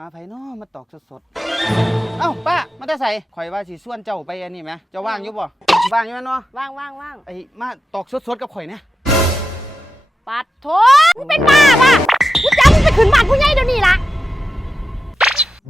หาไผน้อมาตอกสดๆ เอ้าป้ามาแต่ใส่ข่อยว่าสิส่วนเจ้าไปอันนี้ไหมเจ้าว่างอยู่บ่ว่างอยู่แม่นบ่ว่างว่างว่างไอ้มาตอกสดๆกับข่อยเนี่ยปัดโถมึงเป็นบ้าป่ะกูจะเอามึงไปขึ้นบ้านผู้ใหญ่เดี๋ยวนี้ล่ะ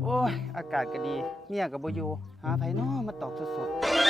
โอ้ยอากาศก็ดีเมียกับบ่อยู่หาไผน้อมาตอกสด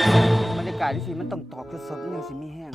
ๆบรรยากาศที่สิมันต้องตอกสดๆมันยังสิมีแห้ง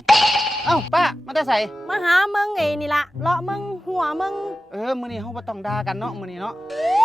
เอ้าป้ามาแต่ใส่มาหามึงไอ้นี่ล่ะเลาะมึงหัวมึงเออมื้อนี้เฮาบ่ต้องด่ากันเนาะมื้อนี้เนาะ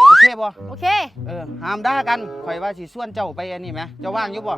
โอเคบ่โอเค เออห้ามด่ากันข่อยว่าสิส่วนเจ้าไปอันนี้ไหมเจ้าว่างอยู่บ่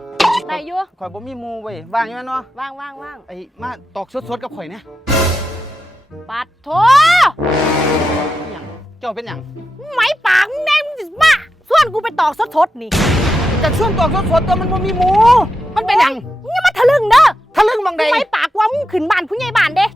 ได้อยู่ข่อยบ่มีหมู่เว้ยว่างอยู่แม่นบ่ว่างว่างว่างไอ้มาตอกสดๆกับข่อยเนี่ยปัดโถหยังเจ้าเป็นหยังไหมปากมึงแดงมึงสิมาส่วนกูไปตอกสดๆนี่ จะช่วงตอกสดๆตัวมันบ่มีหมู มันเป็นหยังมึงอย่ามาทะลึ่งเด้อทะลึ่งบังใดไหมปากว่ามึงขึ้นบ้านผู้ใหญ่บ้านเด้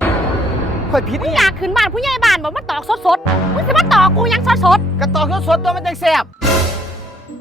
ข่อยผิดมึอีงหอยังยากขึ้นบ้านผู้ใหญ่บ้านบอกมาตอกสดๆมึงสิมาตอกกูยังสดกระตอกสดๆตัวมันจังแซ่บ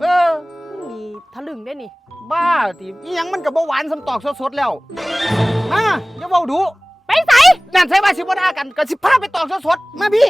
เออๆมึงมีทะลึ่งได้นี่ บ้าติอีหยังมันก็บ่หวานสำตอกสดๆแล้วมาอย่าเว้าดุไปใส่นั่นใช่ว่าสิบ่ด่ากันก็สิพาไปตอกสดๆมาพี่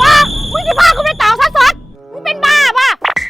บ้ามึงสิพากูไปตอกสดๆมึงเป็นบ้าป่ะ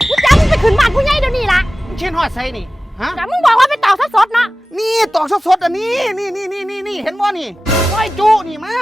กูจะเอามึงไปขึ้นบ้านผู้ใหญ่เดี๋ยวนี้ล่ะมึงเช่นฮอดไสนี่ฮะแต่มึงบอกว่าไปตอกสดๆเนาะนี่ตอกสดๆอันนี้นี่นี่นี่นี่นี่เห็นบ่นี่ก้อยจุนี่มา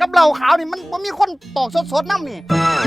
กับเหล้าขาวนี่มันบ่มีคนตอกสดๆนำนี่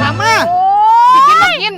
ถามมาโอ้สิกินบ่ยกิน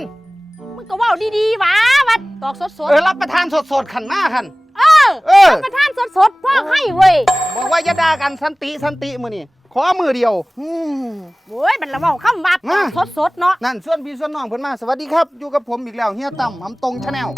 มึงก็เว่าดีๆวะว่าตอกสดเออรับประทานสดๆขันมาขัน ๆเออเออประทานสดๆพ่อให้เว้ยบอกว่าอย่าด่ากันสันติสันติมือนี่ขอมือเดียวอืม โอ้ยมันละเว่าคำว่าตมาอกสดๆเนาะนั่นส่วนพี่ส่วนน้องเพิ่นมาสวัสดีครับ อยู่กับผมอีกแล้วเฮียตั้มหำตรงชาแนล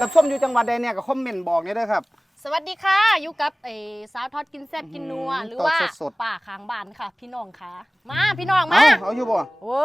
รับส้มอยู่จังหวัดใดเนี่ยก็คอมเมนต์บอกเนี่ยเด้อครับ สวัสดีค่ะอยู่กับไอ้สาวทอดกินแซ่บกินนัวอืมหรือว่าตอกสดๆ ป่าข้างบ้านค่ะ พี่น้องค่ะ มาพี่น้องเอามาเอาอยู่บ่ โอ้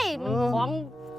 ยมันเออ ของ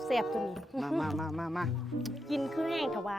แซ่บตัวนี้มามามามามากินคือแห้งเถอะวะ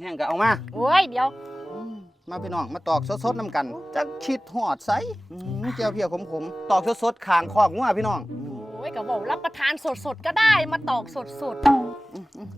แห้งก็เอามา โอ้ยเดี๋ยวอืมมาพี่น้องมาตอกสดๆน้ำกันจักชิดหอดใสอืมเจียวเพียวขมๆตอกสดๆคางคอกงัวพี่น้องอืมโอ้ยก็บอกรับประทานสดๆก็ได้มาตอกสดอืมอืม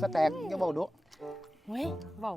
สแต็กอย่าเบาดุๆ เฮ้ยเบา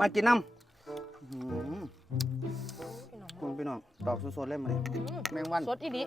มากินน้ำอืมพี่น้องคุณพี่น้องตอกสดๆเลยมาเลยอืมแมงวันสดอีนี้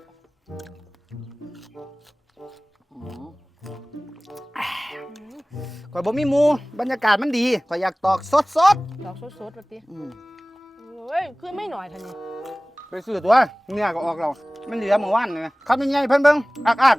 อืมข่อยบ่มีหมูบรรยากาศมันดีข่อยอยากตอกสดตอกสดๆแบบนี้ๆอืมโอ้ยคือไม่หน่อยทันนี้ไปซื้อตัวเนี่ยก็ออกเรามันเหลือเมื่อวานนี่ครับยังไงเพิ่นเบิ่งอักอัก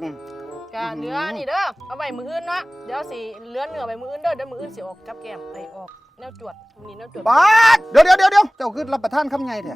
กะเหลือนี่เด้อเอาไว้มืออื่นเนาะเดี๋ยวสิเหลือเนื้อไว้มืออื่นเด้อเดี๋ยวมืออื่นสิออกกับแก้มไอ้ออกแนวจวดมื้อนี้แนวจวดปาดเดี๋ยวเดี๋ยวเดี๋ยวเดี๋ยวเจ้าคือรับประทานคำไงแท้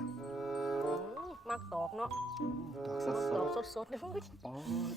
อืมมักตอกเนาะตอกสมัดกตอกสดๆเด้ออุ้ยๆปาด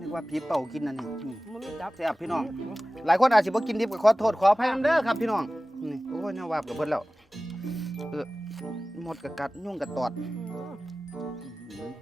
นึกว่าผีเป่ากินอันนี้อืมมันมีดับแซ่บพี่น้อง หลายคนอาจสิบ่กินดิบก็ขอโทษขออภัยนำเด้อครับพี่น้องนี่โอ้ยน่าวาบกับเบิดแล้วเออหมดกับกัดยุ่งกับตอด อืม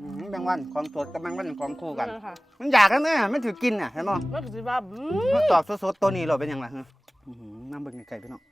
อืมแมงวันของสดกับแมงวันของคู่กัน ค่ะมันอยากกันแน่มันถือกินน่ะเห็นบ่มันก็สิว่าอืมมันตอกสดๆตัวนี้เหราเป็นหยังล่ะฮะอื้อหือน้ำเบิ่งไกลๆพี่น้อง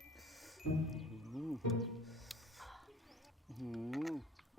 อื้อหือ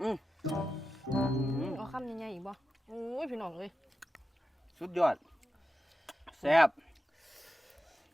อื้อหืออื้อหือเอาคำใหญ่ๆอีกบ่โอ้ยพี่น้องเอ้ยสุดยอดแซ่บ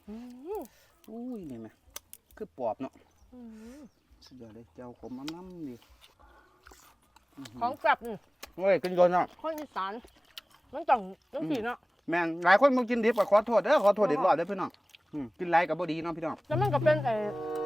อืมอุ้ยนี่แม่คือปอบเนาะอืมสุดยอดเลยเจ้าขมน้ำๆดี ของกลับนี่ เฮ้ยกินโดนเนาะคนอีสานมันต้องจังซี่เนาะแม่นหลายคนมากินดิบก็ขอโทษเด้อขอโทษอีกรอบเด้อพี่น้องอืมกินไรกับบ่ดีเนาะพี่น้องแล้วมันก็เป็นไอ้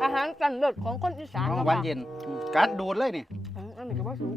อาหารกันเลิศของคนอีสานเอาเนาะวันเย็นอืมกัดดูดเลยนี่ อืมอันนี้ก็บ่สูง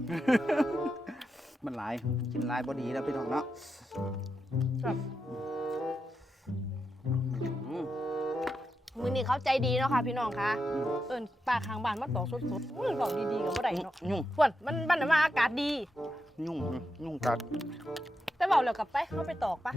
มันหลายกินหลายบ่ดีแล้วพี่น้องเนาะครับ อืม มื้อนี้เขาใจดีเนาะค่ะพี่น้องค่ะเอิ้นป้าข้างบ้านมาตอกสดๆอุ้ยเว้าดีๆก็บ่ได้เนาะยุ่ง พวนมันมันน่ะว่าอากาศดี ยุ่งยุ่งกัดแต่เว้าแล้วกลับไปเฮาไปตอกปะ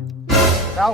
เจ้า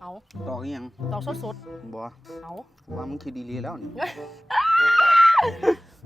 เอาตอกอีหยังตอกสดบ่ๆเอาว่ามึงคิดดีๆแล้วนี่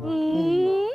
อืม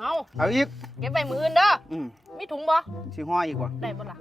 เอาเอาอีกเก็บไว้มื้ออื่นเด้ออืมมีถุงบ่สิห่ออีกบ่ได้บ่ล่ะ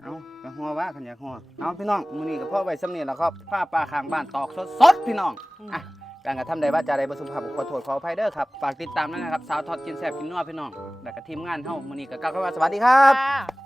เอาไปห่อว่าคันอยากห่อเอาพี่น้องมื้อนี้ก็พ่อไว้สำเนียงแล้วครับผ้าป่าข้างบ้านตอกสดๆพี่น้องอืมอะ การกระทำใดว่าจะใดบ่สุภาพขอโทษขออภัยเด้อครับ ฝากติดตามด้วยนะครับ สาวทอดกินแซ่บกินนัวพี่น้อง และก็ทีมงานเฮามือนี้ก็กล่าวคำว่าสวัสดีครับ ค่ะ